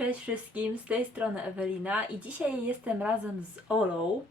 Cześć wszystkim, z tej strony Ewelina i dzisiaj jestem razem z Olą.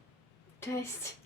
Cześć.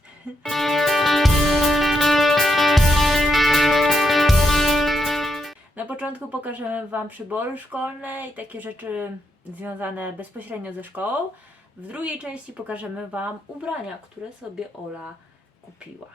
Na początku pokażemy Wam przybory szkolne i takie rzeczy związane bezpośrednio ze szkołą. W drugiej części pokażemy Wam ubrania, które sobie Ola kupiła.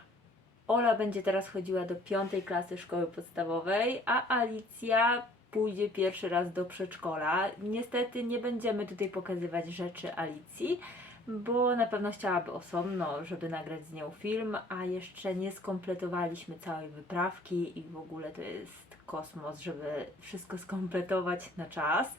Ola będzie teraz chodziła do piątej klasy szkoły podstawowej, a Alicja pójdzie pierwszy raz do przedszkola. Niestety nie będziemy tutaj pokazywać rzeczy Alicji, bo na pewno chciałaby osobno, żeby nagrać z nią film, a jeszcze nie skompletowaliśmy całej wyprawki i w ogóle to jest kosmos, żeby wszystko skompletować na czas.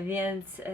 Więc e,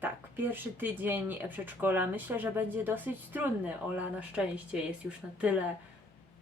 tak, pierwszy tydzień przedszkola myślę, że będzie dosyć trudny. Ola na szczęście jest już na tyle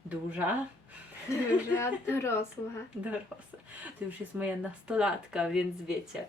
duża, Duża, dorosła. dorosła. To już jest moja nastolatka, więc wiecie.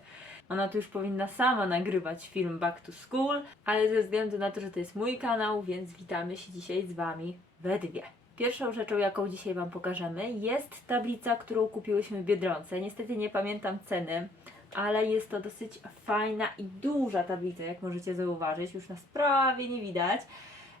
Ona tu już powinna sama nagrywać film Back to School, ale ze względu na to, że to jest mój kanał, więc witamy się dzisiaj z Wami we dwie. Pierwszą rzeczą, jaką dzisiaj Wam pokażemy, jest tablica, którą kupiłyśmy w Biedronce. Niestety nie pamiętam ceny, ale jest to dosyć fajna i duża tablica, jak możecie zauważyć. Już nas prawie nie widać.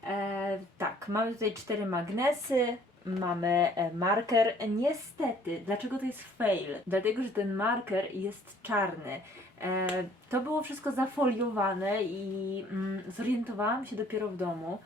E, tak, mamy tutaj cztery magnesy, mamy e, marker. Niestety, dlaczego to jest fail? Dlatego, że ten marker jest czarny. E, to było wszystko zafoliowane i mm, zorientowałam się dopiero w domu.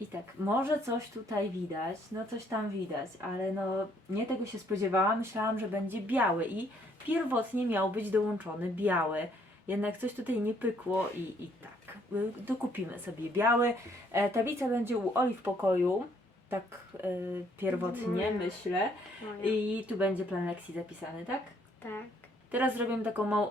I tak, może coś tutaj widać, no coś tam widać, ale no nie tego się spodziewałam. Myślałam, że będzie biały i pierwotnie miał być dołączony biały. Jednak coś tutaj nie pykło i, i tak, dokupimy sobie biały. E, tablica będzie u Oli w pokoju, tak y, pierwotnie myślę. Moja. I tu będzie plan lekcji zapisany, tak? Tak. Teraz zrobimy taką małą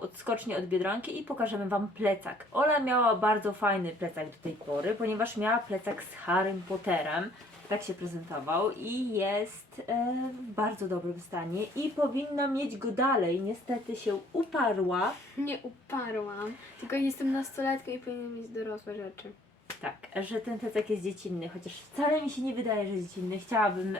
odskocznię od Biedronki i pokażemy Wam plecak. Ola miała bardzo fajny plecak do tej pory, ponieważ miała plecak z Harrym Potterem. Tak się prezentował i jest e, w bardzo dobrym stanie i powinna mieć go dalej. Niestety się uparła. Nie uparłam, tylko jestem nastolatką i powinnam mieć dorosłe rzeczy. Tak, że ten plecak jest dziecinny, chociaż wcale mi się nie wydaje, że jest dziecinny. Chciałabym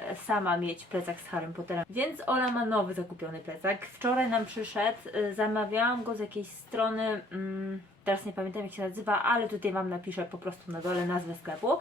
sama mieć plecak z Harrym Potterem. Więc Ola ma nowy zakupiony plecak. Wczoraj nam przyszedł, y, zamawiałam go z jakiejś strony, mm, teraz nie pamiętam jak się nazywa, ale tutaj Wam napiszę po prostu na dole nazwę sklepu.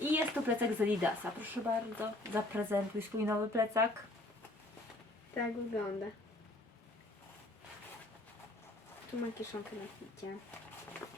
I jest to plecak z Adidasa. Proszę bardzo, zaprezentuj swój nowy plecak. Tak wygląda. Tu ma kieszonkę na picie.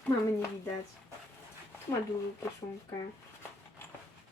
Mamy nie widać. Tu ma długą kieszonkę.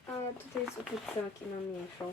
A tutaj jest uplecak i ma mniejszą.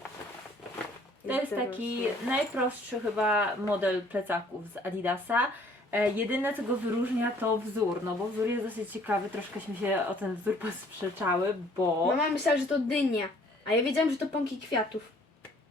To jest taki najprostszy chyba model plecaków z Adidasa. E, jedyne co go wyróżnia to wzór, no bo wzór jest dosyć ciekawy, troszkęśmy się o ten wzór posprzeczały, bo... Mama myślała, że to dynia, a ja wiedziałam, że to pąki kwiatów.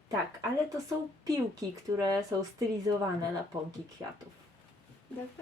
Tak, ale to są piłki, które są stylizowane na pąki kwiatów.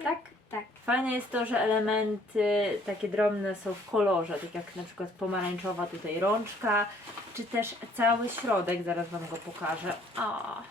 Tak? Tak. Fajne jest to, że elementy takie drobne są w kolorze, tak jak na przykład pomarańczowa tutaj rączka, czy też cały środek, zaraz Wam go pokażę. O.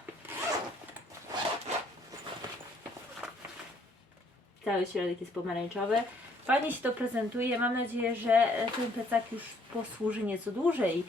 Cały środek jest pomarańczowy. Fajnie się to prezentuje. Mam nadzieję, że ten plecak już posłuży nieco dłużej.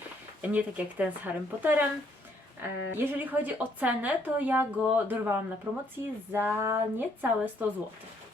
Nie tak jak ten z Harrym Potterem. E, Jeżeli chodzi o cenę, to ja go dorwałam na promocji za niecałe 100 zł.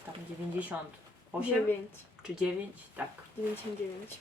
Tam 98 9. czy 9, tak. 99.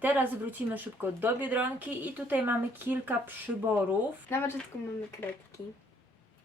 Teraz wrócimy szybko do Biedronki i tutaj mamy kilka przyborów. Na początku mamy kredki.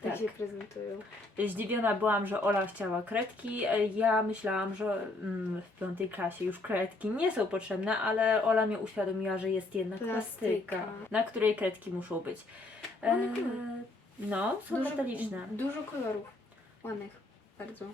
Tak, Tak. się prezentują. Zdziwiona byłam, że Ola chciała kredki. Ja myślałam, że mm, w piątej klasie już kredki nie są potrzebne, ale Ola mnie uświadomiła, że jest jednak plastyka, Plastyka. na której kredki muszą być. One no, są metaliczne. Dużo kolorów. Ładnych. Bardzo.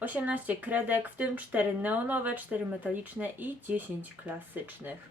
18 kredek, w tym 4 neonowe, 4 metaliczne i 10 klasycznych.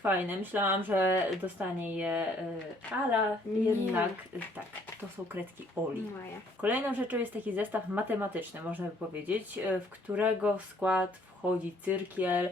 Fajne, myślałam, że dostanie je y, Ala, Nie. jednak y, tak, to są kredki Oli. Kolejną rzeczą jest taki zestaw matematyczny, można by powiedzieć, y, w którego w skład wchodzi cyrkiel,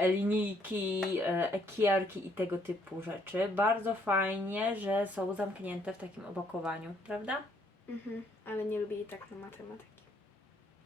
linijki, e, ekierki i tego typu rzeczy. Bardzo fajnie, że są zamknięte w takim opakowaniu, prawda? Mhm. Ale nie lubię jej tak na matematyki.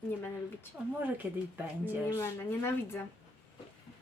Nie będę lubić. O, może kiedyś będziesz. Nie będę. Nienawidzę.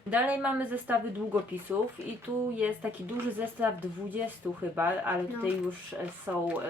Dalej mamy zestawy długopisów i tu jest taki duży zestaw 20 chyba, ale No. tutaj już e, są e,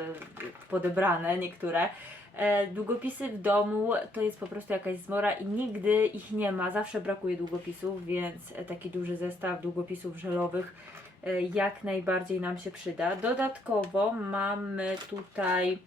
podebrane niektóre. E, długopisy w domu to jest po prostu jakaś zmora i nigdy ich nie ma. Zawsze brakuje długopisów, więc e, taki duży zestaw długopisów żelowych e, jak najbardziej nam się przyda. Dodatkowo mamy tutaj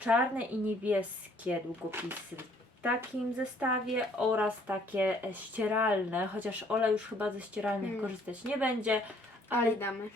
czarne i niebieskie długopisy w takim zestawie oraz takie e, ścieralne, chociaż Ola już chyba ze ścieralnych Mm. korzystać nie będzie, Ale damy.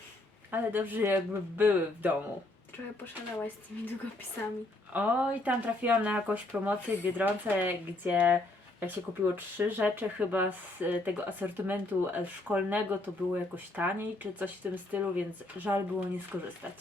ale dobrze jakby były w domu. Trochę poszalałaś z tymi długopisami. Oj, tam trafiłam na jakąś promocję w Biedronce, gdzie jak się kupiło trzy rzeczy chyba z e, tego asortymentu e, szkolnego, to było jakoś taniej czy coś w tym stylu, więc żal było nie skorzystać.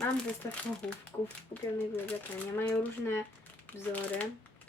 Mam zestaw kupionych w Legatanie. Mają różne wzory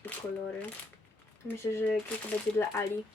i kolory. Myślę, że kilka będzie dla Ali.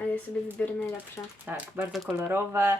Ale ja sobie wybiorę najlepsze. Tak, bardzo kolorowe,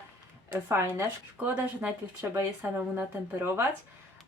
fajne. Szkoda, że najpierw trzeba je samemu natemperować,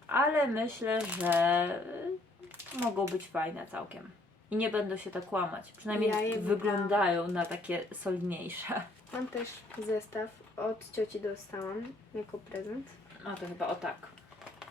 ale myślę, że mogą być fajne całkiem. I nie będą się tak łamać. Przynajmniej Ja je wyglądają na takie solidniejsze. Mam też zestaw od cioci dostałam jako prezent. No to chyba o tak.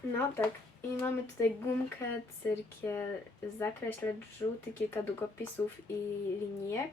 No tak. I mamy tutaj gumkę, cyrkiel, zakreślacz żółty, kilka długopisów i linijek.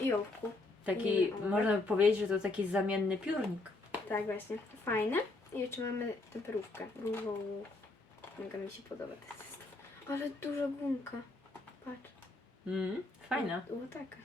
I ołówku. Taki, Nie, można by powiedzieć, że to taki zamienny piórnik. Tak właśnie. Fajne. I jeszcze mamy temperówkę różową. Mega mi się podoba ten zestaw. Ale duża gumka. Patrz. Mm, fajna. Było taka.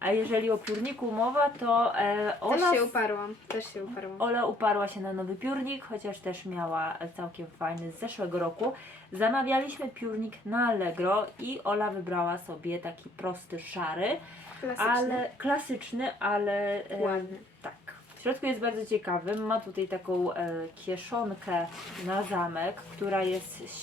A jeżeli o piórniku mowa, to e, Ola, Też się uparłam. Też się uparłam. Ola uparła się na nowy piórnik, chociaż też miała całkiem fajny z zeszłego roku. Zamawialiśmy piórnik na Allegro i Ola wybrała sobie taki prosty, szary, Klasyczny. ale klasyczny, ale e, Ładny. Tak. W środku jest bardzo ciekawy. Ma tutaj taką e, kieszonkę na zamek, która jest z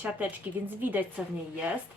siateczki, więc widać co w niej jest.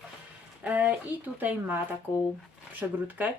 E, I tutaj ma taką przegródkę,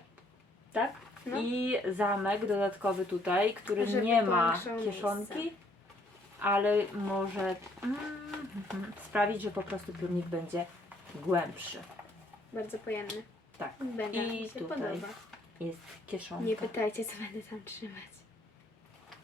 tak? No. I zamek dodatkowy tutaj, który Żeby nie ma kieszonki, miejsce. ale może mm, sprawić, że po prostu piórnik będzie głębszy. Bardzo pojemny. Tak. Mega I mi się tutaj podoba. Jest kieszonka. Nie pytajcie, co będę tam trzymać.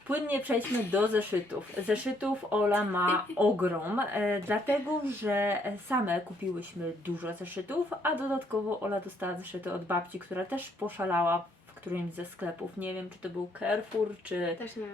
Płynnie przejdźmy do zeszytów. Zeszytów Ola ma ogrom, e, dlatego że same kupiłyśmy dużo zeszytów, a dodatkowo Ola dostała zeszyty od babci, która też poszalała w którymś ze sklepów. Nie wiem, czy to był Carrefour, czy, Też nie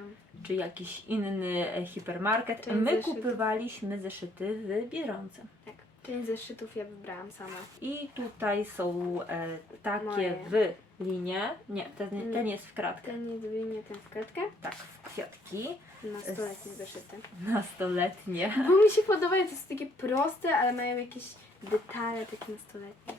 czy jakiś inny e, hipermarket. My zeszytów. kupywaliśmy zeszyty w Biedronce. Tak. Część zeszytów ja wybrałam sama. I tutaj są e, takie Moje. w linie. Nie, ten, ten Nie. jest w kratkę. Ten nie wywinie ten w kratkę. Tak, w kwiatki. Nastoletnie zeszyty. Nastoletnie. Bo mi się podobają, to są takie proste, ale mają jakieś detale takie nastoletnie.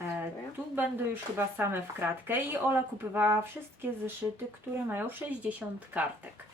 E, tu będą już chyba same w kratkę i Ola kupowała wszystkie zeszyty, które mają 60 kartek.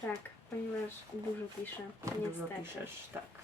Tak, ponieważ dużo piszę. Dużo Niestety. piszesz, tak.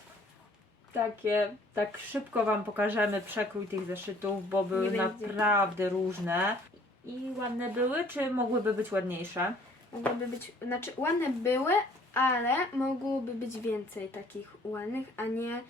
Takie, tak szybko Wam pokażemy przekrój tych zeszytów, bo były Nie będzie. naprawdę różne. I ładne były, czy mogłyby być ładniejsze? Mogłyby być, znaczy ładne były, ale mogłoby być więcej takich ładnych, a nie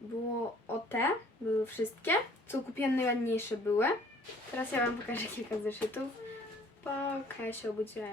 było o te, były wszystkie, co kupiłam najładniejsze były. Teraz ja Wam pokażę kilka zeszytów, bo Kaja się obudziła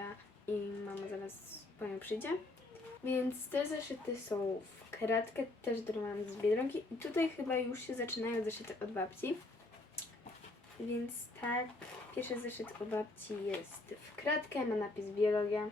i mama zaraz po nią przyjdzie. Więc te zeszyty są w kratkę, też dorwałam z Biedronki i tutaj chyba już się zaczynają zeszyty od babci. Więc tak, pierwszy zeszyt od babci jest w kratkę, ma napis biologia.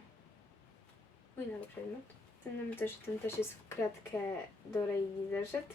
Mój nowy przedmiot. Ten ten też jest w kratkę do religii zeszyt.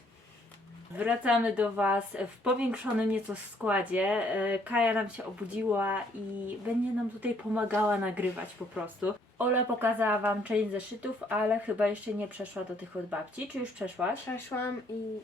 Wracamy do Was w powiększonym nieco składzie. E, Kaja nam się obudziła i będzie nam tutaj pomagała nagrywać po prostu. Ola pokazała Wam część zeszytów, ale chyba jeszcze nie przeszła do tych od babci. Czy już przeszłaś? Przeszłam i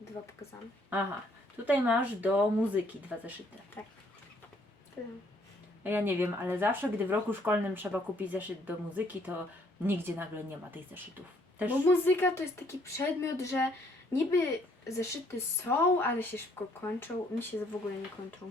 dwa pokazałam. Aha, tutaj masz do muzyki dwa zeszyty. Tyle. Ja nie wiem, ale zawsze gdy w roku szkolnym trzeba kupić zeszyt do muzyki, to nigdzie nagle nie ma tych zeszytów. Też Bo muzyka to jest taki przedmiot, że niby zeszyty są, ale się szybko kończą. Mi się w ogóle nie kończą.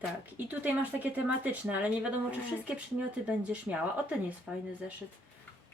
Tak. I tutaj masz takie tematyczne, ale nie wiadomo, czy Tak. wszystkie przedmioty będziesz miała. O, ten jest fajny zeszyt.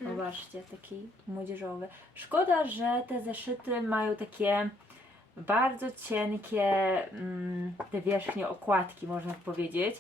No. Zobaczcie, taki młodzieżowy. Szkoda, że te zeszyty mają takie bardzo cienkie, mm, te wierzchnie okładki, można powiedzieć.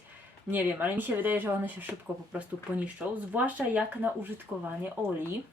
Nie wiem, ale mi się wydaje, że one się szybko po prostu poniszczą, zwłaszcza jak na użytkowanie Oli.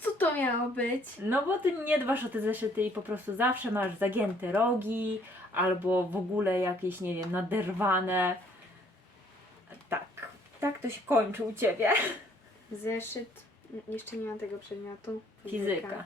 Co to miało być? No bo ty nie dbasz o te zeszyty i po prostu zawsze masz zagięte rogi albo w ogóle jakieś, nie wiem, naderwane. Tak, tak to się kończy u ciebie. Zeszyt. N- Jeszcze nie mam tego przedmiotu. Fizyka.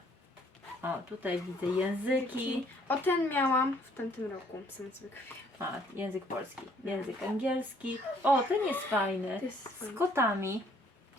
O, tutaj widzę języki. O ten miałam w tamtym roku. Sam sobie. A, język polski, język angielski. O, ten jest fajny. To jest Z kotami.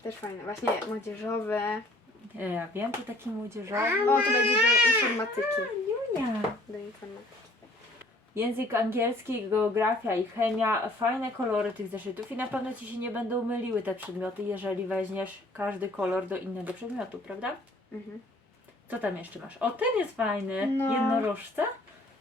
też fajne. Właśnie młodzieżowe. E, Ja wiem, to taki młodzieżowy. O, to będzie do informatyki. Nie. Do informatyki. Język angielski, geografia i chemia. Fajne kolory tych zeszytów i na pewno Ci się nie będą myliły te przedmioty, jeżeli weźmiesz każdy kolor do innego przedmiotu, prawda? Mhm. Co tam jeszcze masz? O, ten jest fajny. No. Jednorożce.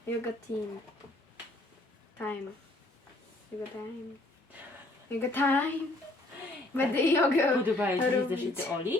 Yoga team. Time. Yoga time. Yoga time. Będę jogę Podobają Ci się robić. zeszyty Oli?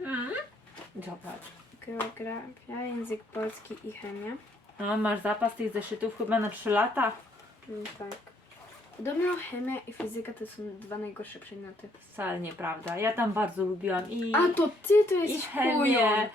Mm. Zobacz. Geografia, język polski i chemia. No, masz zapas tych zeszytów chyba na 3 lata. Mm, tak. Podobno chemia i fizyka to są dwa najgorsze przedmioty. Wcale nieprawda. Ja tam bardzo lubiłam i, A to ty to i jesteś chemię. kujon.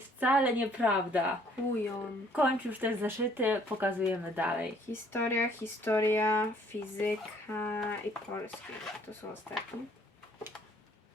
Wcale nieprawda. Kujon. Kończ już te zeszyty, pokazujemy dalej. Historia, historia, fizyka i polski. To są ostatnie.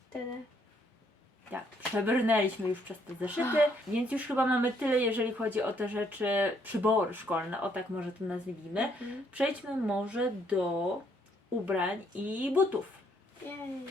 Tyle. Tak, przebrnęliśmy już przez te zeszyty, więc już chyba mamy tyle, jeżeli chodzi o te rzeczy, przybory szkolne, o tak może to nazwijmy. Mhm. Przejdźmy może do ubrań i butów. Jej.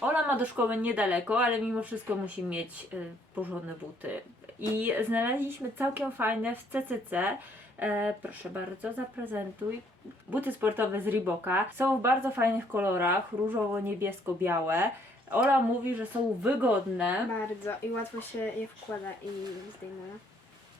Ola ma do szkoły niedaleko, ale mimo wszystko musi mieć y, porządne buty. I znaleźliśmy całkiem fajne w CCC. E, proszę bardzo, zaprezentuj. Buty sportowe z Reeboka. Są w bardzo fajnych kolorach, różowo-niebiesko-białe. Ola mówi, że są wygodne. Bardzo. I łatwo się je wkłada i zdejmuje.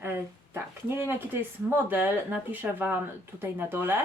E, tak, nie wiem jaki to jest model, napiszę Wam tutaj na dole.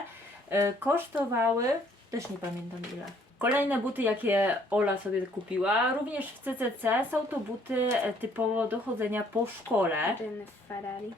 E, kosztowały, też nie pamiętam ile. Kolejne buty, jakie Ola sobie kupiła, również w CCC, są to buty e, typowo do chodzenia po szkole. Jedyny w Ferrari.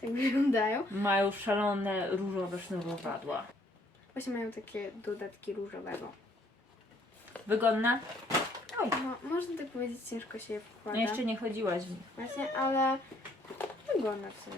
Tak wyglądają. Mają szalone różowe sznurowadła. Właśnie mają takie dodatki różowego. Wygodne? Oj, No, można tak powiedzieć, ciężko się je wkłada. no jeszcze nie chodziłaś w nich. Właśnie, ale wygodne w sumie.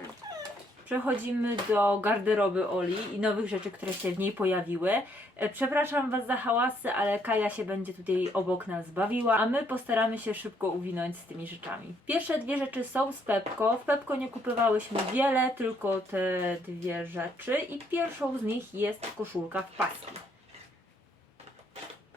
Przechodzimy do garderoby Oli i nowych rzeczy, które się w niej pojawiły. E, Przepraszam Was za hałasy, ale Kaja się będzie tutaj obok nas bawiła, a my postaramy się szybko uwinąć z tymi rzeczami. Pierwsze dwie rzeczy są z Pepko. W Pepko nie kupowałyśmy wiele, tylko te dwie rzeczy i pierwszą z nich jest koszulka w paski.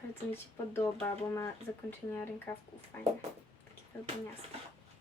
Bardzo mi się podoba, bo ma zakończenia rękawków fajne. Takie pełniaste.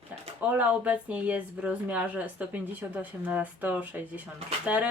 Tak, Ola obecnie jest w rozmiarze 158 na 164.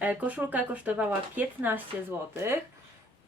E, Koszulka kosztowała 15 zł.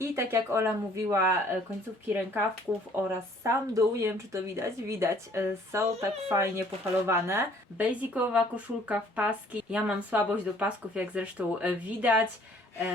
I tak jak Ola mówiła, e, końcówki rękawków oraz sam dół, nie wiem czy to widać, widać, e, są tak fajnie pofalowane. Basicowa koszulka w paski. Ja mam słabość do pasków, jak zresztą widać.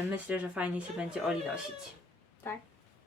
Myślę, że fajnie się będzie Oli nosić.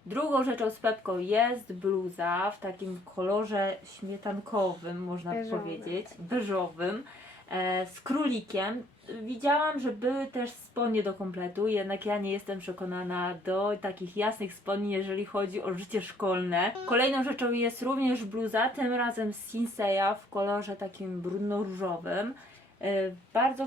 Drugą rzeczą z Pepką jest bluza w takim kolorze śmietankowym, można powiedzieć, beżowym, e, z królikiem. Widziałam, że były też spodnie do kompletu, jednak ja nie jestem przekonana do takich jasnych spodni, jeżeli chodzi o życie szkolne. Kolejną rzeczą jest również bluza, tym razem z Sinseya w kolorze takim brudno-różowym. E, bardzo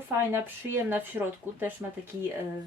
fajna, przyjemna w środku, też ma taki e,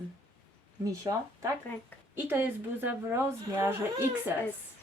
misio, tak? Tak. I to jest bluza w rozmiarze XS.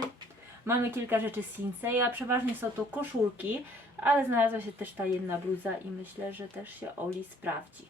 Mamy kilka rzeczy z Sinseya, przeważnie są to koszulki, ale znalazła się też ta jedna bluza i myślę, że też się Oli sprawdzi.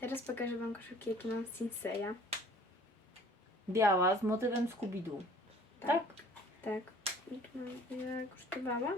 Teraz pokażę Wam koszulki, jakie mam z Sinseya. Biała z motywem Scooby-Doo. Tak? Tak. Mam, ile kosztowała?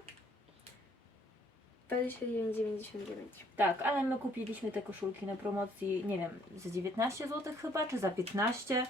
29,99. Tak, ale my kupiliśmy te koszulki na promocji, nie wiem, za 19 zł chyba, czy za 15.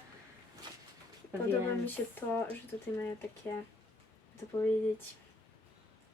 Podoba Więc- mi się to, że tutaj mają takie, co powiedzieć,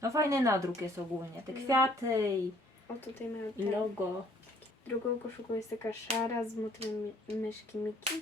No fajny nadruk jest ogólnie, te No. kwiaty i, o tutaj mają i logo. Drugą koszulką jest taka szara z motywem mi- myszki Miki.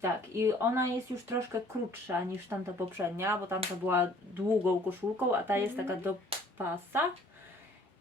Tak, i ona jest już troszkę krótsza niż tamta poprzednia, bo tamta była długą koszulką, a ta jest Mhm. taka do pasa.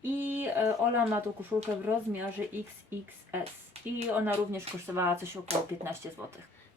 I e, Ola ma tą koszulkę w rozmiarze XXS. I ona również kosztowała coś około 15 zł.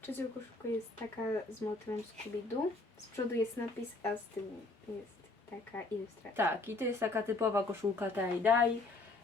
Trzecia koszulka jest taka z motywem Scooby-Doo. Z przodu jest napis, a z tyłu jest taka ilustracja. Tak, i to jest taka typowa koszulka tie-dye,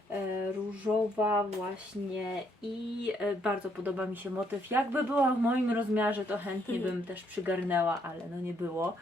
e, różowa właśnie i e, bardzo podoba mi się motyw. Jakby była w moim rozmiarze, to chętnie Mhm. bym też przygarnęła, ale no nie było.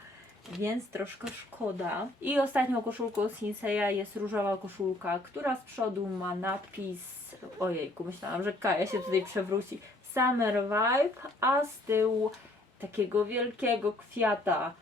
Więc troszkę szkoda. I ostatnią koszulką Sinseya jest różowa koszulka, która z przodu ma napis. Ojejku, myślałam, że Kaja się tutaj przewróci. Summer Vibe, a z tyłu takiego wielkiego kwiata.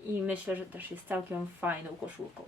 I myślę, że też jest całkiem fajną koszulką.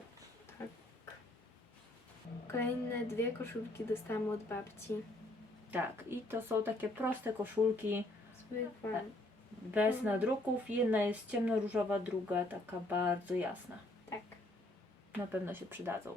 Kolejne dwie koszulki dostałam od babci. Tak, i to są takie proste koszulki, Zwykłe. Bez Mhm. nadruków. Jedna jest ciemnoróżowa, druga taka bardzo jasna. Tak. Na pewno się przydadzą.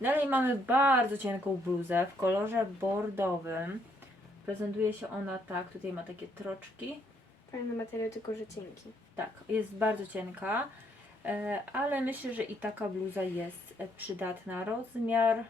Dalej mamy bardzo cienką bluzę w kolorze bordowym. Prezentuje się ona tak, tutaj ma takie troczki. Fajny materiał, tylko że cienki. Tak, jest bardzo cienka, e, ale myślę, że i taka bluza jest przydatna. Rozmiar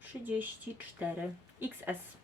34 XS.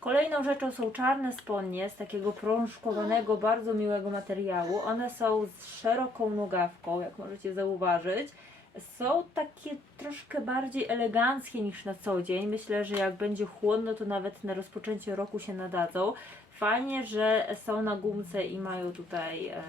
Kolejną rzeczą są czarne spodnie z takiego prążkowanego, bardzo miłego materiału. One są z szeroką nogawką, jak możecie zauważyć. Są takie troszkę bardziej eleganckie niż na co dzień. Myślę, że jak będzie chłodno, to nawet na rozpoczęcie roku się nadadzą. Fajnie, że są na gumce i mają tutaj e,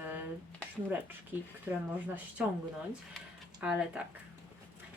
sznureczki, które można ściągnąć, ale tak.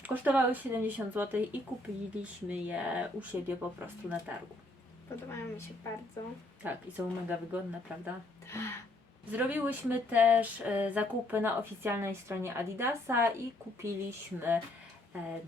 Kosztowały 70 zł i kupiliśmy je u siebie po prostu na targu. Podobają mi się bardzo. Tak, i są mega wygodne, prawda? Zrobiłyśmy też e, zakupy na oficjalnej stronie Adidasa i kupiliśmy e,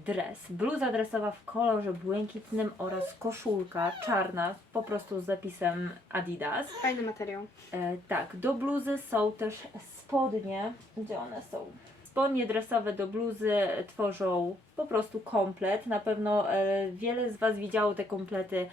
dres. Bluza dresowa w kolorze błękitnym oraz koszulka czarna, po prostu z zapisem Adidas. Fajny materiał. E, tak, do bluzy są też spodnie. Gdzie one są? Spodnie dresowe do bluzy tworzą po prostu komplet. Na pewno e, wiele z Was widziało te komplety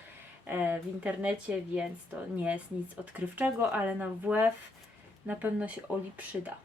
w internecie, więc to nie jest nic odkrywczego, ale na WF na pewno się Oli przyda.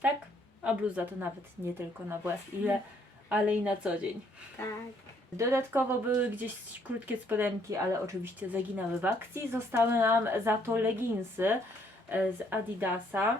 Tak? A bluza to nawet nie tylko na WF, ile, ale i na co dzień. Tak. Dodatkowo były gdzieś krótkie spodenki, ale oczywiście zaginęły w akcji. Zostały nam za to leginsy e, z Adidasa.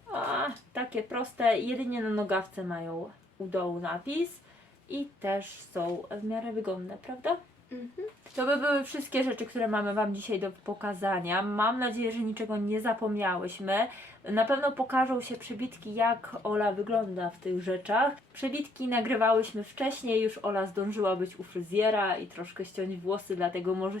A, takie proste, jedynie na nogawce mają u dołu napis i też są w miarę wygodne, prawda? Mhm. To by były wszystkie rzeczy, które mamy Wam dzisiaj do pokazania. Mam nadzieję, że niczego nie zapomniałyśmy. Na pewno pokażą się przebitki, jak Ola wygląda w tych rzeczach. Przebitki nagrywałyśmy wcześniej, już Ola zdążyła być u fryzjera i troszkę ściąć włosy, dlatego może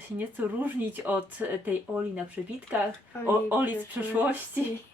się nieco różnić od tej Oli na przebitkach, o, Oli z przeszłości.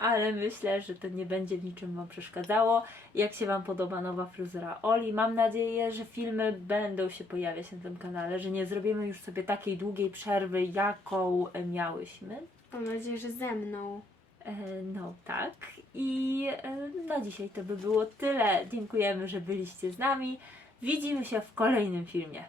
Ale myślę, że to nie będzie w niczym Wam przeszkadzało. Jak się Wam podoba nowa fryzura Oli? Mam nadzieję, że filmy będą się pojawiać na tym kanale, że nie zrobimy już sobie takiej długiej przerwy, jaką miałyśmy. Mam nadzieję, że ze mną. E, No tak. I e, na dzisiaj to by było tyle. Dziękujemy, że byliście z nami. Widzimy się w kolejnym filmie.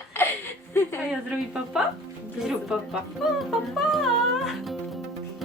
A ja zrobi papa? Zrób papa. Pa, pa, pa.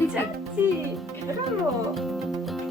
작지? 그럼 뭐.